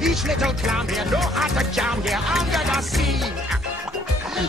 Each little clown here know how to jam here under the sea.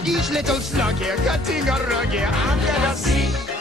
Each little slug here cutting a rug here under the sea.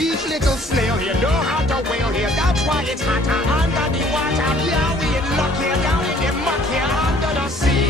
Each little snail here know how to wail here. That's why it's hotter under the water. Yeah, we in luck here, down in the muck here under the sea.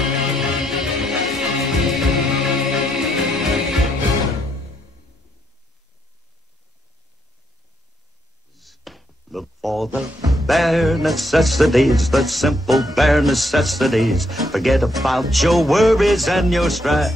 Look for the bare necessities, the simple bare necessities. Forget about your worries and your strife.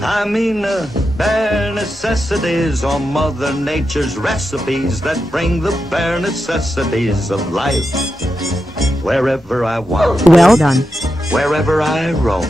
I mean the bare necessities or Mother Nature's recipes that bring the bare necessities of life. Wherever I want, Well done. wherever I roam,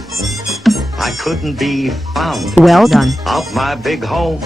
I couldn't be found Well done. of my big home.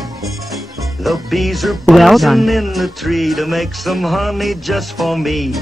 The bees are Well buzzing done. in the tree to make some honey just for me.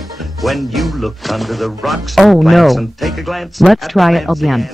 When you look under the rocks Oh, no. and take a glance Let's try it again.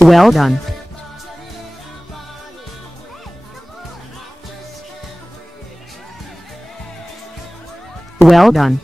Well done. Well done.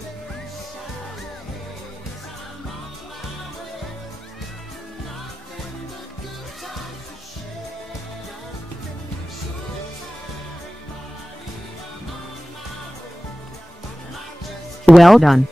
Well done.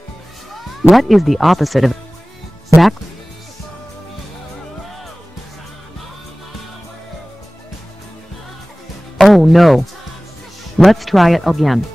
What is the opposite of Oh no. Let's try it again.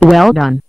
Well done.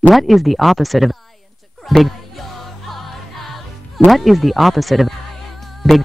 What is the opposite of big? What is the opposite of big?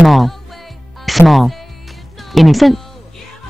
Small. Small. Innocent.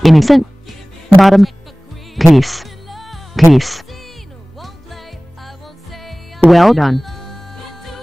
Innocent. Bottom. Peace. Peace. Well done.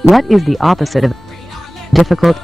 What is the opposite of difficult?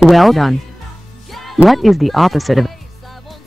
Well done. What is the opposite of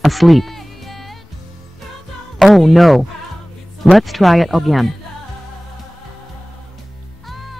asleep? Oh no. Let's try it again.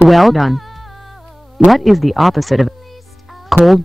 Well done. What is the opposite of cold?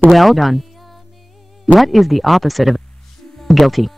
Well done. What is the opposite of guilty?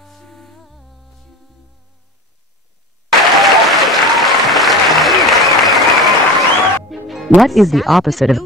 What is the opposite of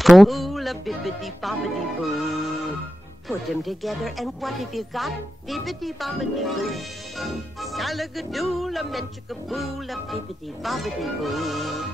full? Put them together, and what have you got? Bibbidi bobbidi boo. Salagadoola menchikaboola bibbidi bobbidi boo.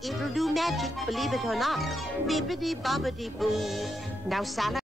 It'll do magic, believe it or not. Bibbidi bobbidi boo. Now, Sala.